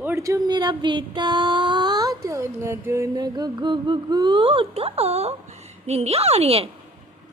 उड़ जो मेरा बेटा तो न तो न गुगु गुगु तो निंदिया आ रही है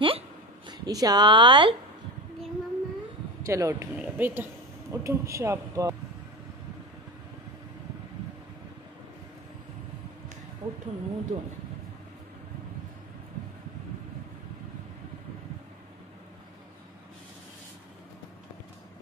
हैं? विशाल। चलो उठो मेरा बेटा उठो शाबा उठो मुँह धोना।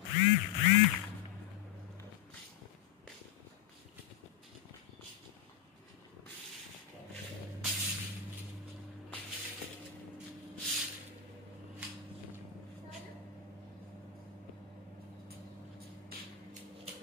अच्छा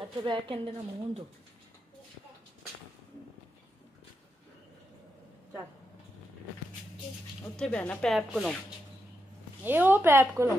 attravertendo no mundo. Tá. ਉੱਥੇ ਬਹਿਣਾ ਪੈਪ ਕੋਲੋਂ ਇਹ ਉਹ ਪੈਪ ਕੋਲੋਂ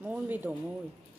Move me, don't move.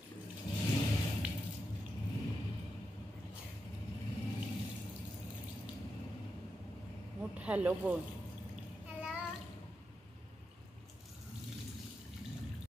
मुठ हेलो बोल।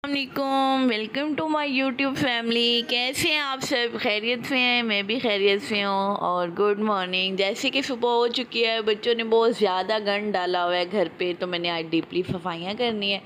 अल्लाम welcome to my YouTube family कैसे हैं आप सब? खैरियत से हैं मैं भी खैरियत से हूँ। और गुड मॉर्निंग जैसे कि सुबह हो चुकी है बच्चों ने बहुत ज़्यादा गंद डाला हुआ है घर पे तो मैंने आज डीपली सफाइयाँ करनी है।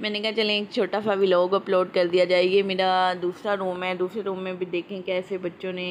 मैंने कहा चलें एक छोटा सा व्लॉग अपलोड कर दिया जाए। ये मेरा दूसरा रूम है। दूसरे रूम में भी देखें कैसे बच्चों ने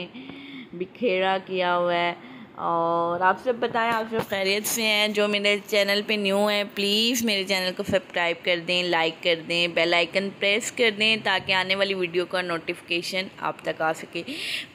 बिखेरा किया हुआ है। और आप सब बताएँ, आप सब खैरियत से हैं। जो मेरे चैनल पे न्यू हैं, प्लीज़ मेरे चैनल को सब्सक्राइब कर दें, लाइक कर दें, बेल आइकन प्रेस कर दें, ताकि आने वाली वीडियो का नोटिफिकेशन आप तक आ सके।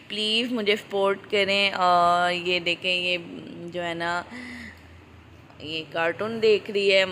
प्लीज़ मुझे सपोर्ट करें और ये देखें, ये जो है ना, ये कार्टून देख रही है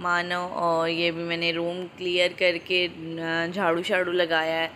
मानो और ये भी मैंने रूम क्लियर करके झाड़ू शाड़ू लगाया है।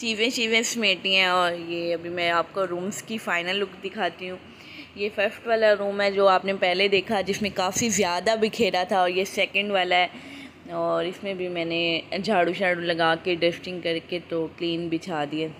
चीज़ें चीज़ें समेटी हैं और ये अभी मैं आपको रूम्स की फ़ाइनल लुक दिखाती हूँ। ये फ़र्स्ट वाला रूम है जो आपने पहले देखा, जिसमें काफ़ी ज़्यादा बिखेरा था और ये सेकंड वाला है। और इसमें भी मैंने झाड़ू झाड़ू लगा के डस्टिंग करके तो क्लीन बिछा दिए।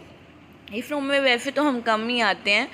इस रूम में वैसे तो हम कम ही आते हैं,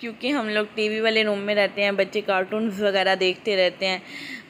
क्योंकि हम लोग टीवी वाले रूम में रहते हैं, बच्चे कार्टून वगैरह देखते रहते हैं।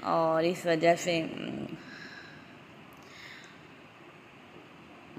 और इस वजह से,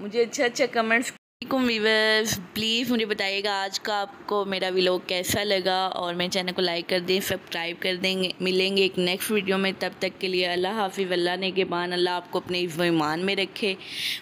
मुझे अच्छा अच्छा कमेंट्स वीवर्स प्लीज़ मुझे बताइएगा आज का आपको मेरा व्लॉग कैसा लगा और मेरे चैनल को लाइक कर दें सब्सक्राइब कर देंगे मिलेंगे एक नेक्स्ट वीडियो में। तब तक के लिए अल्लाह हाफिज़, अल्लाह ने के बान अल्लाह आपको अपने इस ईमान में रखे।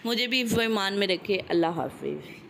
मुझे भी इस ईमान में रखे। अल्लाह हाफिज़।